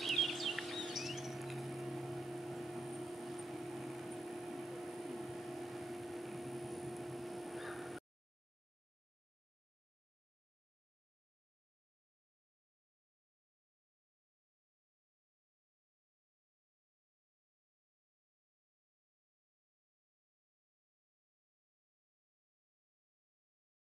you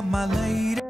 got my lady.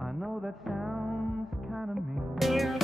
I know that sounds kind of mean.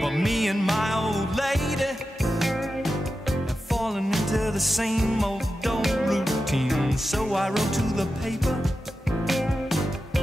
But me and my old lady have fallen into the same old old routine. So I wrote to the paper,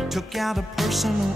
took out a personal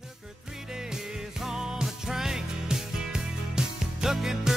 Took her three days on the train. Looking for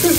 God!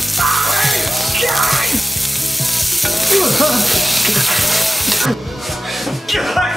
God!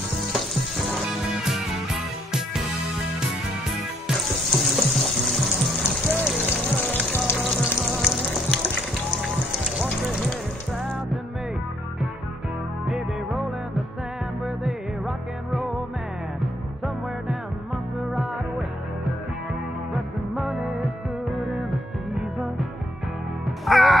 Ah!